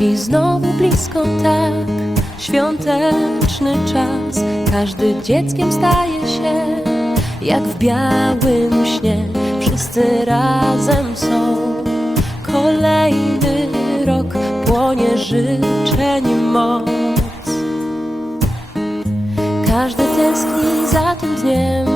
I znowu blisko tak, świąteczny czas. Każdy dzieckiem staje się, jak w białym śnie. Wszyscy razem są. Kolejny rok płonie życzeń moc. Każdy tęskni za tym dniem,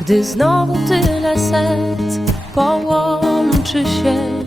gdy znowu tyle serc połączy się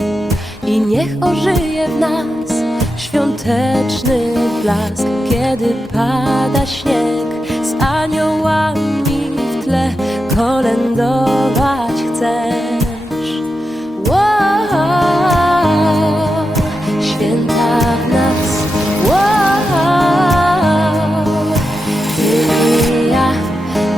i niech ożyje w nas świąteczny blask, kiedy pada śnieg z aniołami w tle kolędować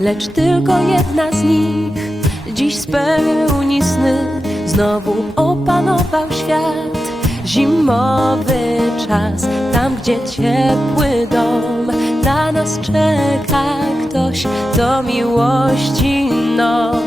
lecz tylko jedna z nich dziś spełni sny. Znowu opanował świat, zimowy czas, tam gdzie ciepły dom na nas czeka ktoś do miłości noc.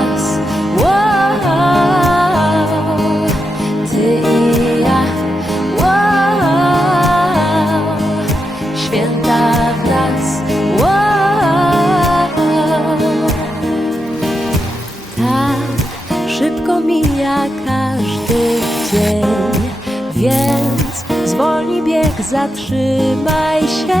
Zatrzymaj się.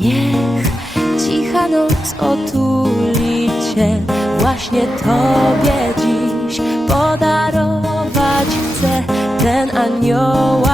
Niech cicha noc otuli cię, właśnie tobie dziś podarować chcę ten anioła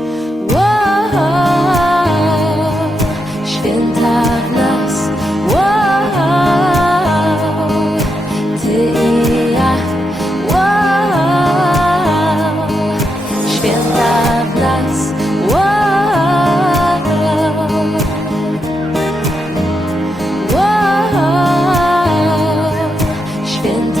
been